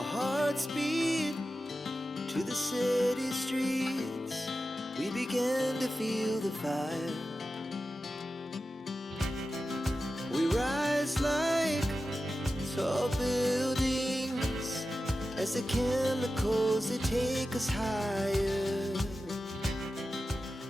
Our hearts beat to the city streets. We began to feel the fire. We rise like tall buildings as the chemicals they take us higher.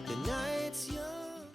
The night's young.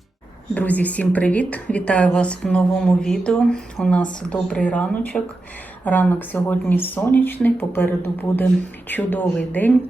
Друзі, всім привіт! Вітаю вас в новому відео. У нас добрий раночок. Ранок сьогодні сонячний, попереду буде чудовий день.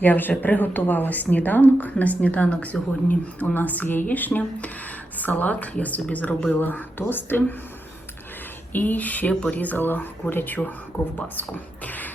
Я вже приготувала сніданок. На сніданок сьогодні у нас яєчня, салат. Я собі зробила тости і ще порізала курячу ковбаску.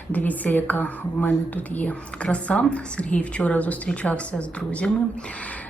Дивіться, яка в мене тут є краса. Сергій вчора зустрічався з друзями.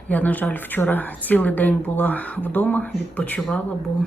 Я, на жаль, вчора цілий день була вдома, відпочивала, бо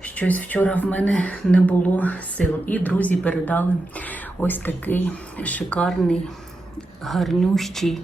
щось вчора в мене не було сил. І друзі передали ось такий шикарний, гарнющий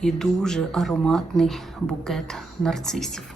і дуже ароматний букет нарцисів.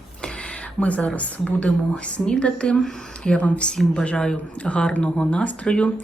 Ми зараз будемо снідати. Я вам всім бажаю гарного настрою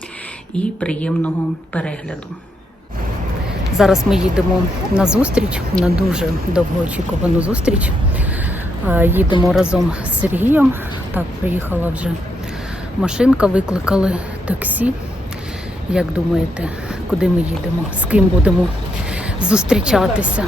і приємного перегляду. Зараз ми їдемо на зустріч, на дуже довгоочікувану зустріч. Їдемо разом з Сергієм. Так, приїхала вже машинка, викликали таксі. Як думаєте, куди ми їдемо? З ким будемо зустрічатися?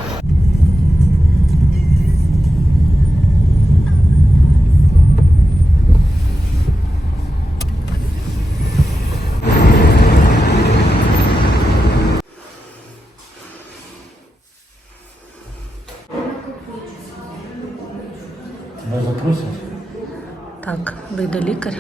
Вийде лікар.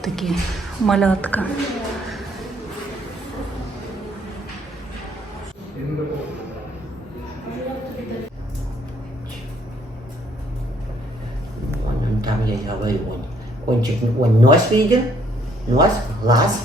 Такі малятка. Вон он там, я говорю, он, кончик, он нос виден, нос, глаз,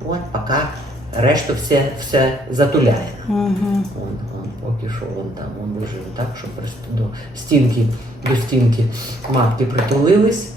вот, пока решту все, все затуляє. Угу. Он, он, поки що он там, он вижив так, що просто до стінки, до стінки матки притулились,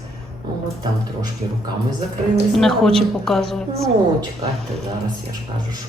Ну, от там трошки руками закрились. Не хоче показуватися. Ну, чекайте, зараз я ж кажу, що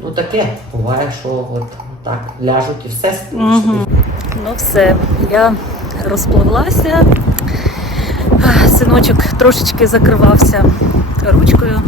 ну таке буває, що от так ляжуть і все Угу. Ну все, я розпливлася. Синочок трошечки закривався ручкою,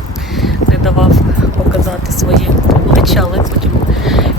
давав показати своє обличчя, але потім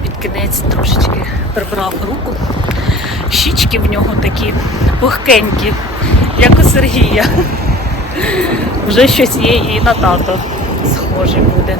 під кінець трошечки прибрав руку. Щічки в нього такі пухкенькі, як у Сергія. Вже щось є і на тато схоже буде.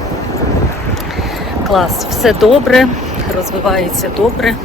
Клас, все добре, розвивається добре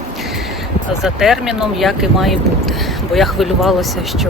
за терміном, як і має бути. Бо я хвилювалася, що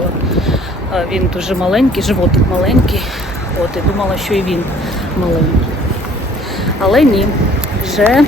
е, він дуже маленький, животик маленький, от, і думала, що і він маленький. Але ні, вже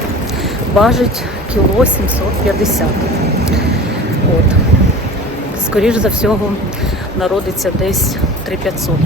важить кіло 750. От. Скоріш за всього, народиться десь 3500.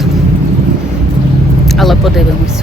Але подивимось.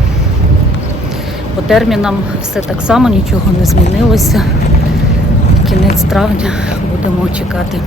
По термінам все так само, нічого не змінилося. Кінець травня будемо чекати.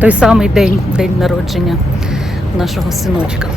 Той самий день, день народження нашого синочка.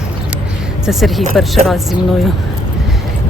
Це Сергій перший раз зі мною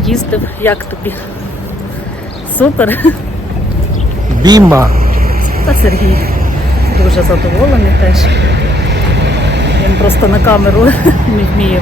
їздив. Як тобі? Супер! Бимба! Та Сергій дуже задоволений теж. Він просто на камеру не вміє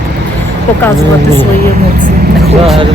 показувати Ні. свої емоції. Не хоче.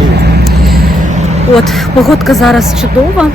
От, погодка зараз чудова.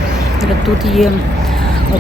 Тут є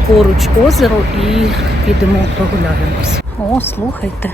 поруч озеро і підемо прогуляємось. О, слухайте,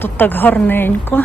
тут так гарненько.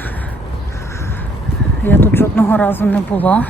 Жодного разу не була.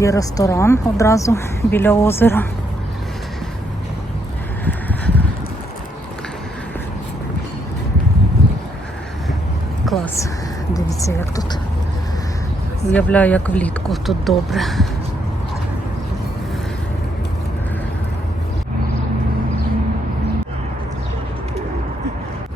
Є ресторан одразу біля озера. Клас. Дивіться, як тут. Уявляю, як влітку тут добре.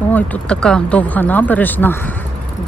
Ой, тут така довга набережна.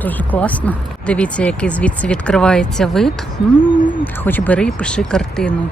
Дуже класно. Дивіться, який звідси відкривається вид. М, Хоч бери і пиши картину.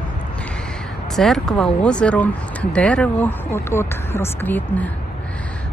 Церква, озеро, дерево от-от розквітне.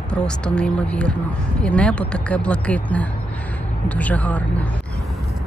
Просто неймовірно. І небо таке блакитне. Дуже гарне.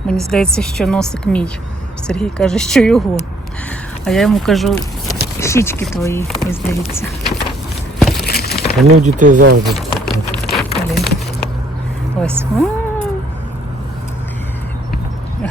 Мені здається, що носик мій. Сергій каже, що його. А я йому кажу, щічки твої, мені здається. Вони у дітей завжди. Ось.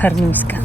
Гарнюська.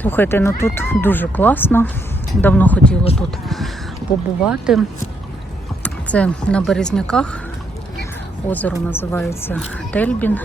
Слухайте, ну тут дуже класно. Давно хотіла тут побувати. Це на Березняках. Озеро називається Тельбін.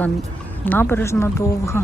Така набережна довга.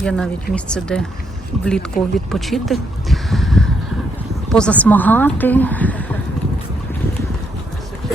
Є навіть місце, де влітку відпочити, позасмагати.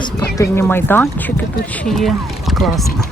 Спортивні майданчики тут ще є. Класно.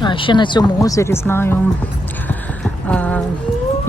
А ще на цьому озері знаю а,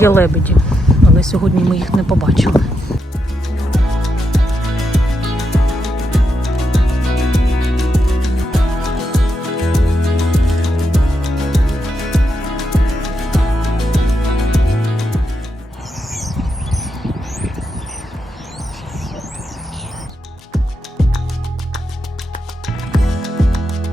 є лебеді, але сьогодні ми їх не побачили.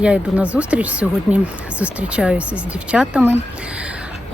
Я йду на зустріч сьогодні. Зустрічаюся з дівчатами,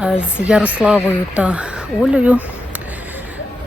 е, з Ярославою та Олею.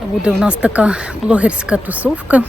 Буде у нас така блогерська тусовка,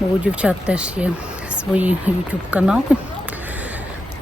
бо у дівчат теж є свої YouTube канали.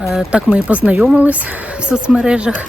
Е, Так ми і познайомились в соцмережах,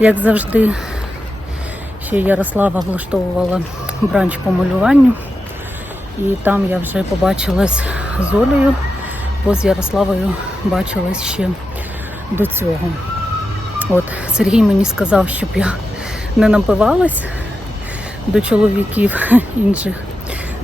як завжди. Ще Ярослава влаштовувала бранч по малюванню. І там я вже побачилась з Олею, бо з Ярославою бачилась ще до цього. От Сергій мені сказав, щоб я не напивалась до чоловіків інших,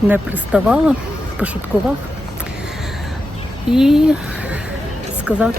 не приставала, пошуткував і сказав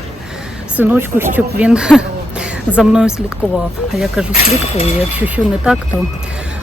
синочку, щоб він за мною слідкував. А я кажу, слідкую. Якщо що не так, то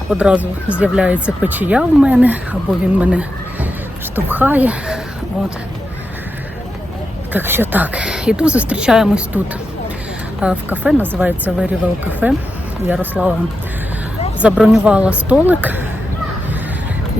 одразу з'являється печія в мене, або він мене штовхає. От. Так що так, іду, зустрічаємось тут е, в кафе, називається Well Cafe. Ярослава забронювала столик.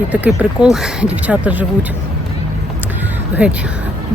І такий прикол, дівчата живуть геть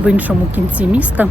в іншому кінці міста,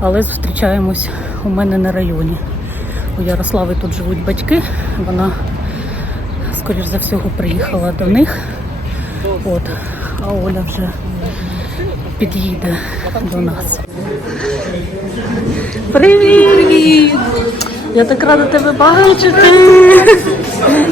але зустрічаємось у мене на районі. У Ярослави тут живуть батьки, вона, скоріш за всього, приїхала до них. От, а Оля вже під'їде до нас. Привіт! Я так рада тебе бачити.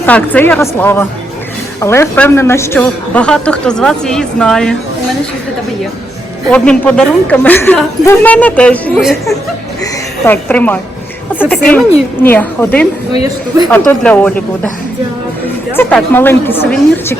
Так, це Ярослава. Але я впевнена, що багато хто з вас її знає. У мене щось для тебе є. Обмін подарунками? В мене теж є. Так, тримай. А Це все мені? Ні, один, Ну я а то для Олі буде. Це так, маленький сувенірчик.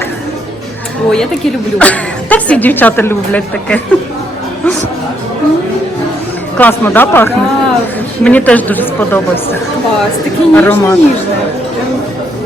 О, я такі люблю. Та всі дівчата люблять таке. Класно, да, пахне? А, Мені теж дуже сподобався. клас, ніжні, Аромат. Прям,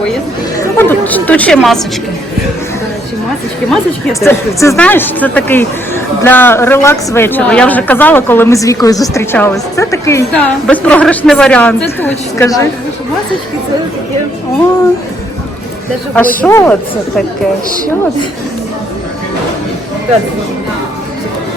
Ой, я. О, тут, тут ще масочки. Чи масочки? Масочки я Це, теж це знаєш, це такий для релакс вечора. Я вже казала, коли ми з Вікою зустрічались. Це такий Да. безпрограшний варіант. Це точно. Скажи. да, тому що масочки це таке. О, а що це таке? Що це? Так,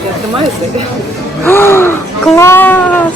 Я тримаю. Клас!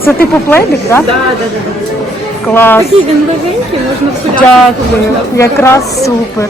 Це типу пледик, так? Да? Да, да, да. Клас. Такий він легенький, можна в Дякую. Якраз супер.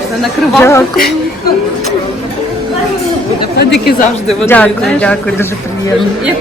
можна накривати. Дякую. Пледики завжди вони, Дякую, знаєш. дякую, дуже приємно. Як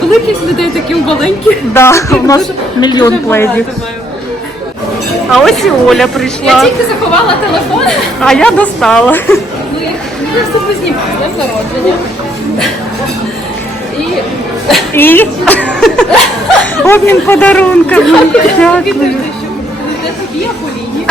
великих людей, такі у маленьких. Да, у нас мільйон дуже пледів. багато маю. А ось і Оля Я прийшла, тільки заховала телефон. а я достала. Ну, я, я все познімала з днем народження. І І обмін подарунками. Дякую. підожди, що де тобі, а Поліні.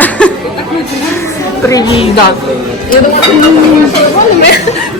Так ми Привіт. Я думаю, що ми телефонами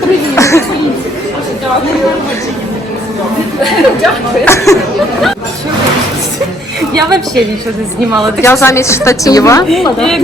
приїдемо Поліні. Дякую. Дякую. Взагалі нічого не знімала. Я замість штатива.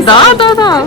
Да, да, да.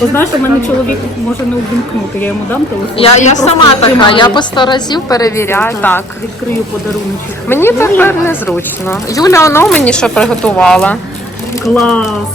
Бо знаєш, у мене чоловік може не увімкнути, я йому дам телефон. Я, він я просто сама така, тримає. я по сто разів перевіряю. Так. Відкрию подарунок. Мені тепер незручно. Юля воно мені що приготувала. Клас!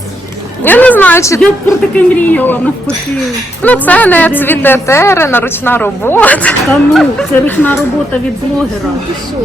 Я не знаю, чи Я про таке мріяла навпаки. ну це не цвіте терена, ручна робота. Та ну, це ручна робота від блогера. Ти що,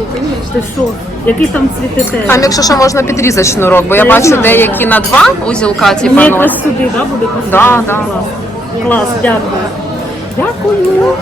Ти що? Який там цвітете? Там, якщо що, можна підрізати шнурок, бо я Я бачу знаю, деякі на два узілка, типа Мені ну. якраз сюди, да, буде поставити? Да, да. Клас. Клас, дякую. Дякую.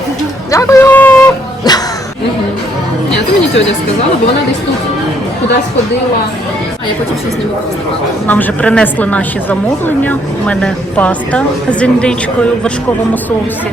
Дякую! Ні, це мені тьотя сказала, бо вона десь тут кудись ходила. А я потім щось з ними Нам вже принесли наші замовлення. У мене паста з індичкою в вершковому соусі.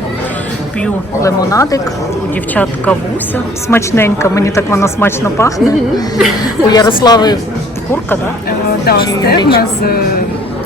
П'ю лимонадик, у дівчат кавуся. Смачненька, мені так вона смачно пахне. У Ярослави курка, так? Так, стегна з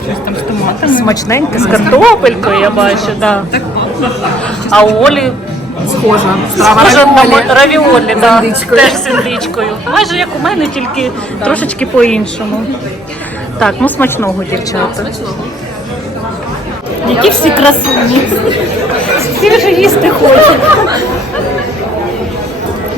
щось там з томатами. Смачненька, з картопелькою, я бачу, да. А у Олі Схожа. схожа на мо- равіолі, да. теж з індичкою. Майже як у мене, тільки трошечки по-іншому. Так, ну смачного, дівчата. Які всі красуні. Всі вже їсти хочуть.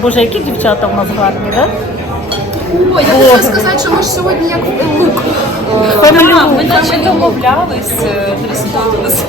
Боже, які дівчата в нас гарні, так? Ой, я хочу сказати, що ми ж сьогодні як лук. Да? Ми наче домовлялись е, трясутись.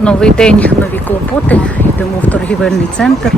Новий день, нові клопоти. Йдемо в торгівельний центр,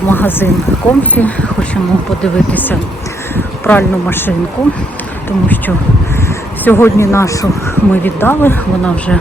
в магазин Комфі. Хочемо подивитися пральну машинку, тому що сьогодні нашу ми віддали. Вона вже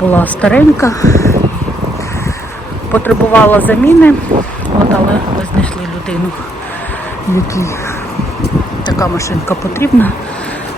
була старенька, потребувала заміни, от, але ми знайшли людину, якій така машинка потрібна.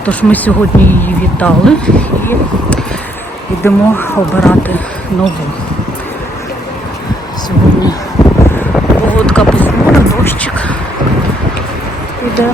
Тож ми сьогодні її віддали і йдемо обирати нову. Сьогодні погодка похмура, дощик іде.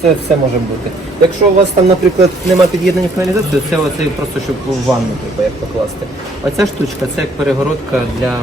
Це все може бути. Якщо у вас там, наприклад, нема під'єднання в каналізацію, це оцей просто щоб в ванну типу, як покласти. Оця штучка це як перегородка для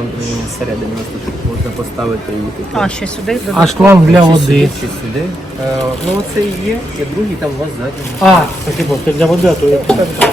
середини. Ось тут можна поставити її тут. А, ще сюди А додати. шланг для чи води. сюди, чи сюди. Е, ну оце і є, і другий там у вас ззаді. А, таке просто для води, а то я,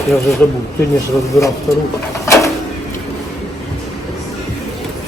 я вже забув. Сьогодні ж розбирав стару.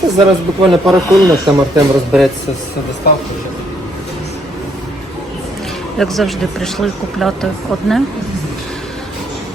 Це зараз буквально пару хвилин, там Артем розбереться з доставкою. Як завжди, прийшли купляти одне,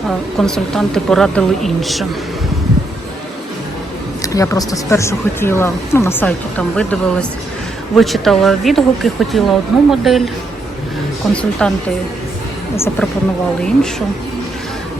а консультанти порадили інше. Я просто спершу хотіла, ну на сайті там видивилась, вичитала відгуки, хотіла одну модель. Консультанти запропонували іншу.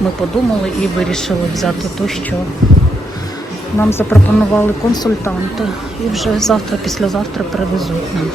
Ми подумали і вирішили взяти ту, що нам запропонували консультанти. І вже завтра, післязавтра привезуть нам.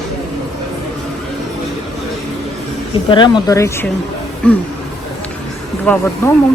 І беремо, до речі, два в одному,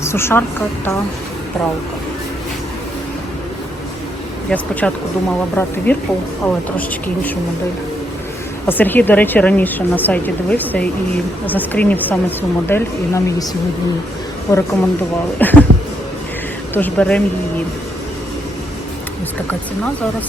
сушарка та пралка. Я спочатку думала брати Whirlpool, але трошечки іншу модель. А Сергій, до речі, раніше на сайті дивився і заскрінів саме цю модель, і нам її сьогодні порекомендували. Тож беремо її. Ось така ціна зараз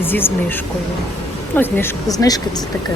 зі знижкою. Ну, знижки, це таке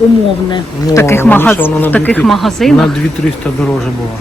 умовне в таких, магаз... в таких 2 магазинах. На 2300 дороже була.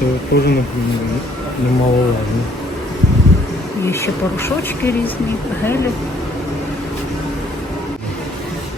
Це теж не- немаловажно. Є ще порошочки різні, гелі.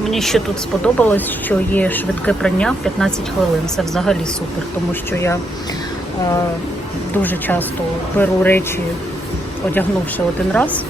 Мені ще тут сподобалось, що є швидке прання 15 хвилин. Це взагалі супер, тому що я е, дуже часто беру речі, одягнувши один раз.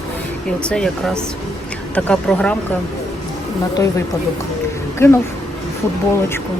І оце якраз така програмка на той випадок. Кинув футболочку,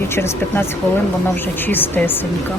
і через 15 хвилин вона вже чистесенька.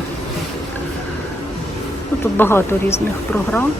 Ну, тут багато різних програм.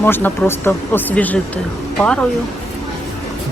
Можна просто освіжити парою,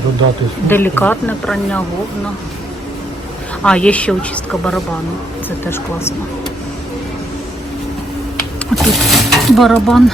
Додати. делікатне прання, говно. А, є ще очистка барабану. Це теж класно. Тут барабан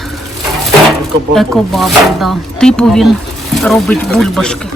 екобабл, да. Типу він робить бульбашки.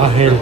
А гель?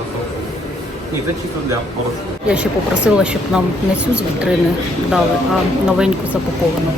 Ні, це чисто для порошку. Я ще попросила, щоб нам не цю з вітрини дали, а новеньку запаковану.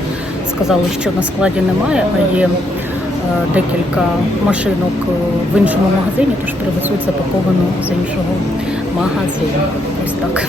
Сказали, що на складі немає, а є е, декілька машинок е, в іншому магазині, тож привезуть запаковану з іншого магазину. Ось так.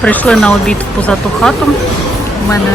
Прийшли на обід в позату хату. У мене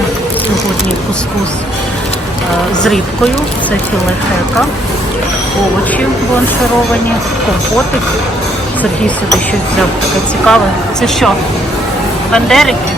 сьогодні кускус е, з рибкою, це філе хека, овочі бланшировані, компотик. Сергій сюди щось взяв таке цікаве. Це що? Бандерики?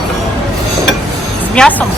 З м'ясом?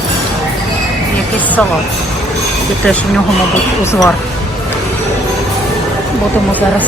Якийсь салат. І теж в нього, мабуть, узвар. Будемо зараз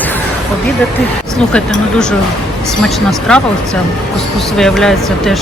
обідати. Слухайте, ну дуже смачна страва. Ця кускус виявляється теж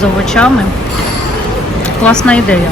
з овочами. Класна ідея.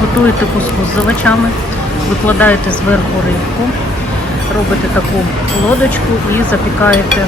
Готуєте кускус з овочами, викладаєте зверху рибку, робите таку лодочку і запікаєте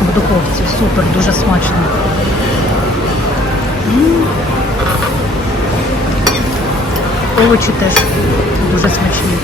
в духовці. Супер, дуже смачно. Овочі теж дуже смачні.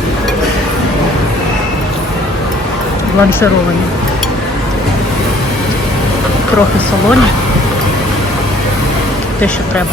Бланшировані. Трохи солоні. Те, що треба.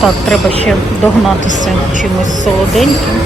Так, треба ще догнатися чимось солоденьким.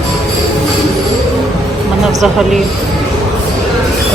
Мене взагалі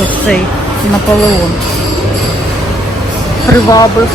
ось цей Наполеон привабив.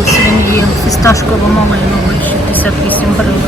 Ось він є. Фісташково малиновий, 68 гривень.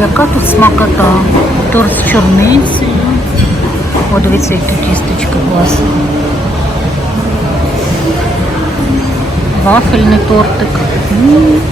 Яка тут смакота? Торт з чорницею. О, дивіться, які тістечки класні. Вафельний тортик.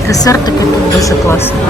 Десертики тут дуже класні.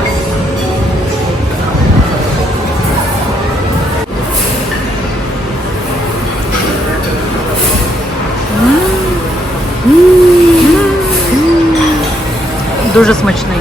Дуже смачний.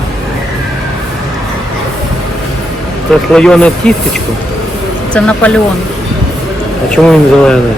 Це слоєне тістечко. Це Наполеон. А чому він зелений?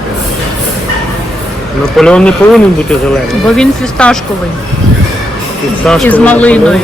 Наполеон не повинен бути зелений. Бо він фісташковий Фісташковий із малиною.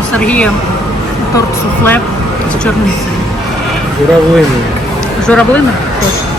У Сергія торт суфле з чорницею. Журавлиний. Журавлина? Точно.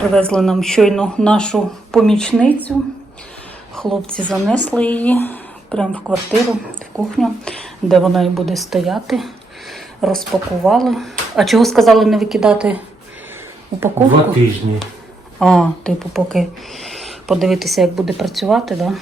Привезли нам щойно нашу помічницю. Хлопці занесли її прямо в квартиру, в кухню, де вона і буде стояти. Розпакували. А чого сказали не викидати упаковку? Два тижні. А, типу, поки подивитися, як буде працювати, да?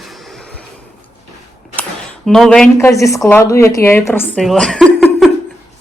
Новенька зі складу, як я і просила.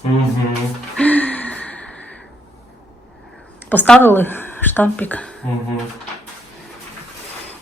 Угу. Поставили штампик. Угу.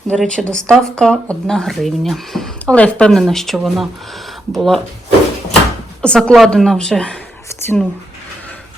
До речі, доставка 1 гривня. Але я впевнена, що вона була закладена вже в ціну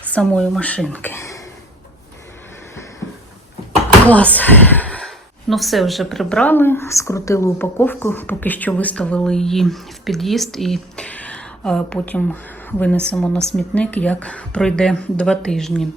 самої машинки. Клас. Ну, все вже прибрали, скрутили упаковку, поки що виставили її в під'їзд і е, потім винесемо на смітник, як пройде два тижні.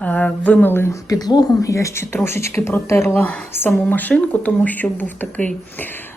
Е, Вимили підлогу, я ще трошечки протерла саму машинку, тому що був такий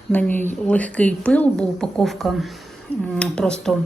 на ній легкий пил, бо упаковка просто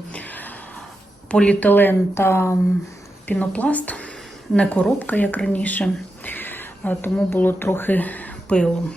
поліетилен та пінопласт, не коробка, як раніше, Е, тому було трохи пилу.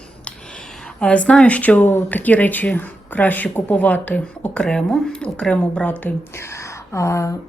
Е, Знаю, що такі речі краще купувати окремо, окремо брати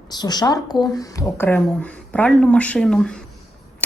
сушарку, окремо пральну машину.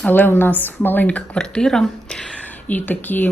Але у нас маленька квартира, і такі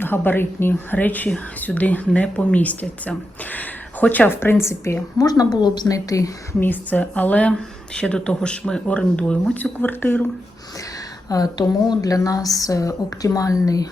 габаритні речі сюди не помістяться. Хоча, в принципі, можна було б знайти місце, але ще до того ж ми орендуємо цю квартиру. Е, Тому для нас е, оптимальний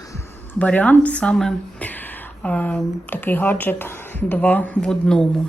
варіант саме е, такий гаджет 2 в одному.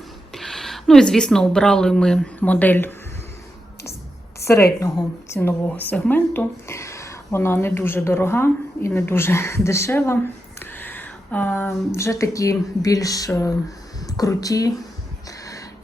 Ну і, звісно, обрали ми модель середнього цінового сегменту. Вона не дуже дорога і не дуже дешева. Вже такі більш е, круті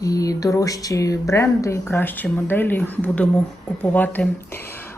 і дорожчі бренди, кращі моделі будемо купувати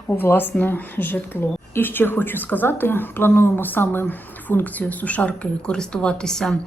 у власне житло. І ще хочу сказати: плануємо саме функцію сушарки користуватися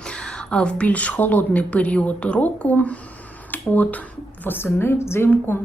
в більш холодний період року, от восени, взимку.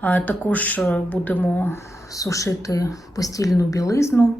Також е, будемо сушити постільну білизну,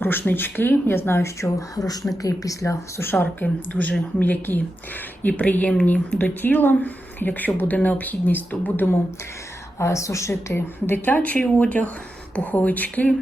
рушнички. Я знаю, що рушники після сушарки дуже м'які і приємні до тіла. Якщо буде необхідність, то будемо сушити дитячий одяг, пуховички.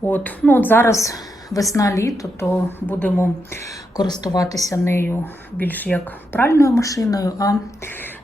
От, ну, от зараз весна-літо, то будемо користуватися нею більш як пральною машиною, а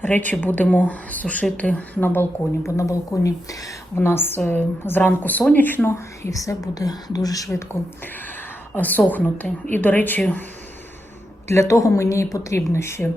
речі будемо сушити на балконі, бо на балконі в нас е, зранку сонячно і все буде дуже швидко е, сохнути. І, до речі, для того мені і потрібна ще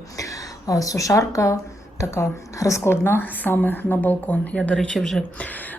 е, сушарка така розкладна саме на балкон. Я, до речі, вже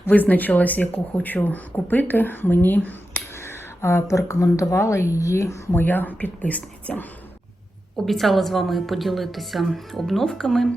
визначилась, яку хочу купити. Мені порекомендувала її моя підписниця. Обіцяла з вами поділитися обновками,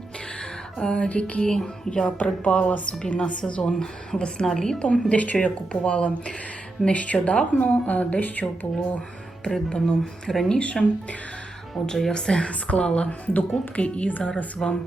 е, які я придбала собі на сезон весна-літо. Дещо я купувала нещодавно, а дещо було придбано раніше. Отже, я все склала до кубки і зараз вам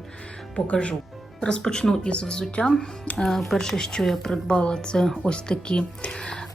покажу. Розпочну із взуття. Е, Перше, що я придбала, це ось такі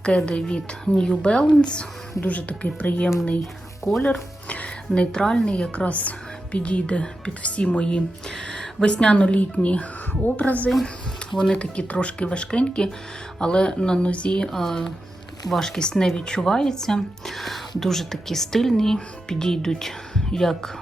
кеди від New Balance. Дуже такий приємний колір, нейтральний, якраз підійде під всі мої весняно-літні образи. Вони такі трошки важкенькі, але на нозі е, важкість не відчувається. Дуже такі стильні, підійдуть як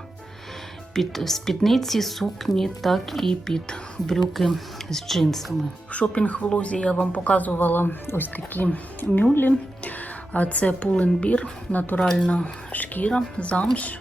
під спідниці, сукні, так і під брюки з джинсами. В шопінг-влозі я вам показувала ось такі мюлі. Це пуленбір, натуральна шкіра, замш.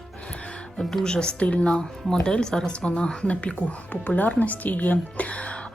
Дуже стильна модель. Зараз вона на піку популярності є.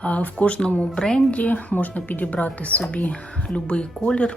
В кожному бренді можна підібрати собі будь-який колір,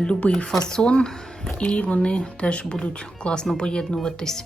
любий фасон, і вони теж будуть класно поєднуватись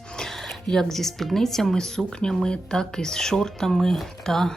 як зі спідницями, сукнями, так і з шортами та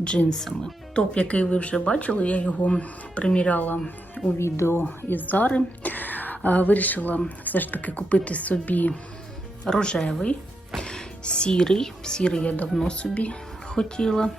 джинсами. Топ, який ви вже бачили, я його приміряла у відео із Зари. Вирішила все ж таки купити собі рожевий, сірий. Сірий я давно собі хотіла.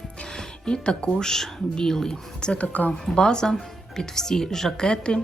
І також білий. Це така база під всі жакети,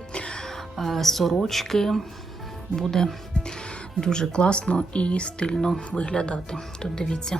сорочки. Буде дуже класно і стильно виглядати. Тут дивіться,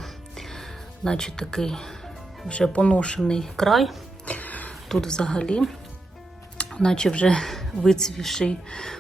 наче такий вже поношений край. Тут взагалі, наче вже вицвівший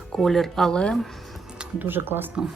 колір, але дуже класно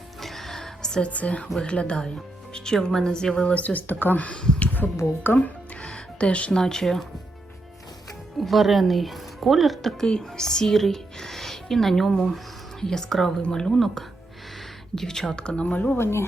все це виглядає. Ще в мене з'явилась ось така футболка, теж, наче варений колір такий сірий, і на ньому яскравий малюнок. Дівчатка намальовані.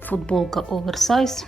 Футболка оверсайз.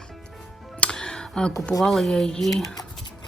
Купувала я її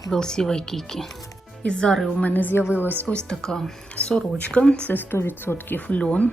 в LC Waikiki. Із Зари у мене з'явилась ось така сорочка. Це 100% льон.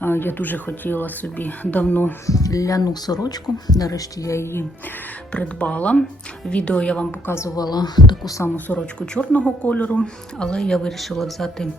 Я дуже хотіла собі давно ляну сорочку. Нарешті я її придбала. Відео я вам показувала таку саму сорочку чорного кольору, але я вирішила взяти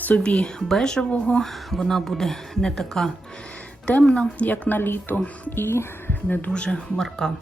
собі бежевого. Вона буде не така темна, як на літо, і не дуже марка.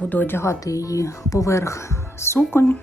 Буду одягати її поверх суконь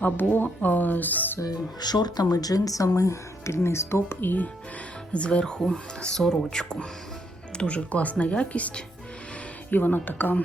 або е, з шортами, джинсами, під низ топ і зверху сорочку. Дуже класна якість, і вона така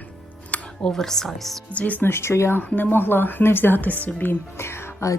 оверсайз. Звісно, що я не могла не взяти собі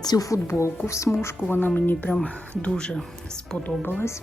цю футболку в смужку. Вона мені прям дуже сподобалась.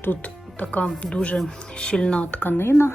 Тут така дуже щільна тканина,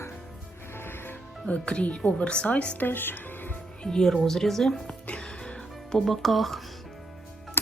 е, крій оверсайз теж, є розрізи по боках.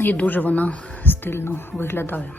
І дуже вона стильно виглядає.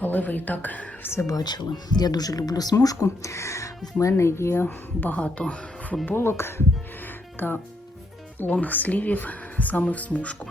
Але ви і так все бачили. Я дуже люблю смужку. В мене є багато футболок та лонгслівів саме в смужку.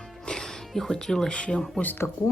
І хотіла ще ось таку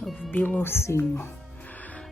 в біло-синю.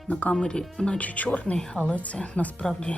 На камері, наче чорний, але це насправді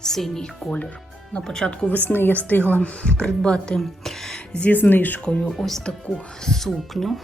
синій колір. На початку весни я встигла придбати зі знижкою ось таку сукню.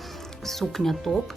Сукня топ.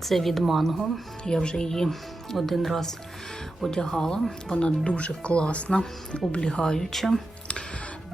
Це від манго. Я вже її один раз одягала. Вона дуже класна, облігаюча,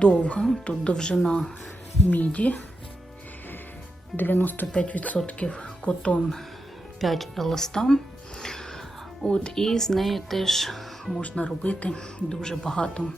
довга, тут довжина міді, 95% котон 5 еластан. От, і з нею теж можна робити дуже багато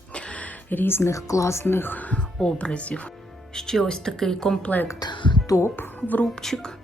різних класних образів. Ще ось такий комплект топ в рубчик.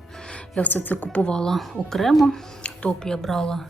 Я все це купувала окремо. Топ я брала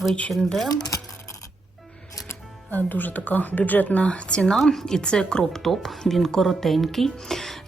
в H&M. Дуже така бюджетна ціна, і це кроп-топ, він коротенький.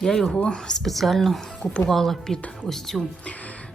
Я його спеціально купувала під ось цю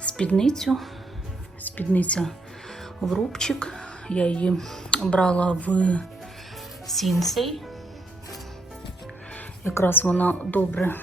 спідницю. Спідниця в рубчик. Я її брала в Сінсей. Якраз вона добре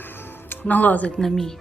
налазить на мій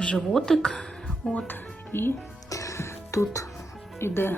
животик. От, і тут іде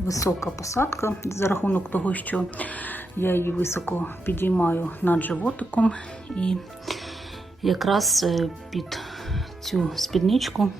висока посадка за рахунок того, що я її високо підіймаю над животиком. І якраз е, під цю спідничку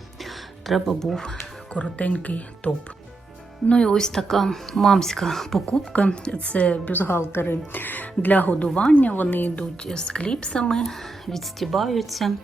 треба був коротенький топ. Ну і ось така мамська покупка. Це бюстгальтери для годування. Вони йдуть з кліпсами, відстібаються.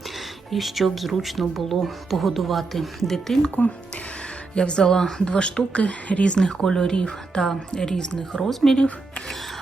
І щоб зручно було погодувати дитинку. Я взяла два штуки різних кольорів та різних розмірів.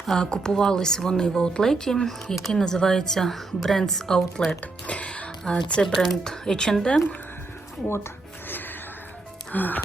Купувались вони в аутлеті, який називається Brands Outlet. Це бренд H&M. От.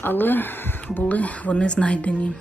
Але були вони знайдені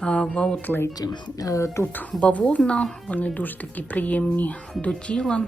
в аутлеті. Е, Тут бавовна, вони дуже такі приємні до тіла.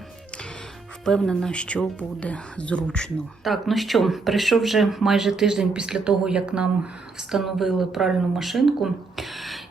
Впевнена, що буде зручно. Так, ну що, прийшов вже майже тиждень після того, як нам встановили пральну машинку.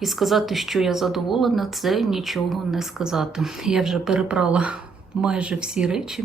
І сказати, що я задоволена, це нічого не сказати. Я вже перепрала майже всі речі.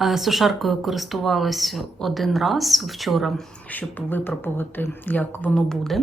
Е, Сушаркою користувалась один раз вчора, щоб випробувати, як воно буде.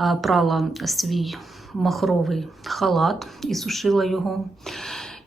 Е, Прала свій махровий халат і сушила його.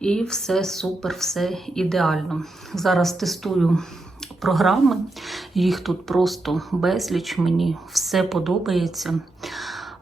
І все супер, все ідеально. Зараз тестую програми, їх тут просто безліч, мені все подобається.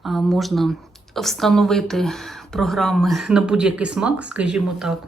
Можна встановити програми на будь-який смак, скажімо так.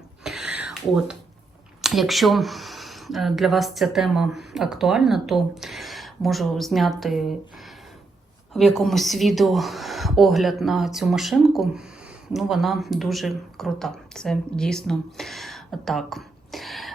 От. Якщо е, для вас ця тема актуальна, то можу зняти в якомусь відео огляд на цю машинку. Ну, вона дуже крута. Це дійсно так.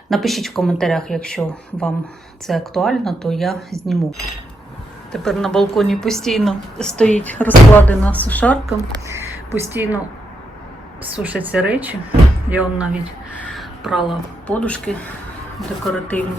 Напишіть в коментарях, якщо вам це актуально, то я зніму. Тепер на балконі постійно стоїть розкладена сушарка, постійно сушаться речі. Я вам навіть прала подушки декоративні.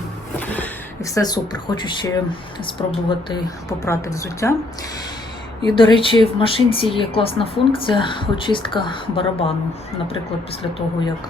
І все супер. Хочу ще спробувати попрати взуття. І, до речі, в машинці є класна функція очистка барабану. Наприклад, після того, як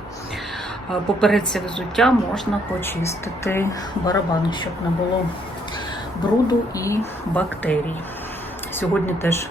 попереться взуття, можна почистити барабан, щоб не було бруду і бактерій. Сьогодні теж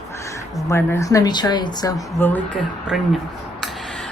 в мене намічається велике прання.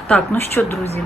Так, ну що, друзі,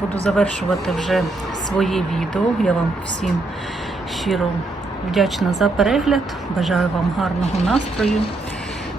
буду завершувати вже своє відео. Я вам всім щиро вдячна за перегляд. Бажаю вам гарного настрою.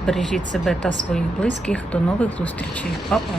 Бережіть себе та своїх близьких. До нових зустрічей. Па-па!